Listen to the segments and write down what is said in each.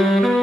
You.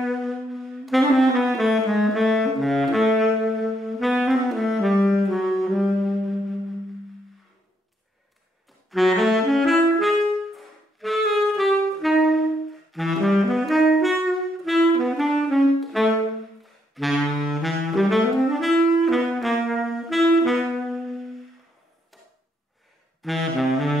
Mm-hmm.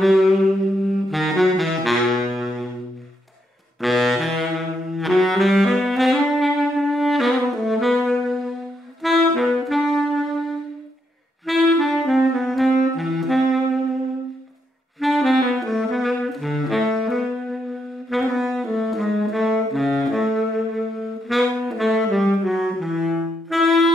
Mm-hmm.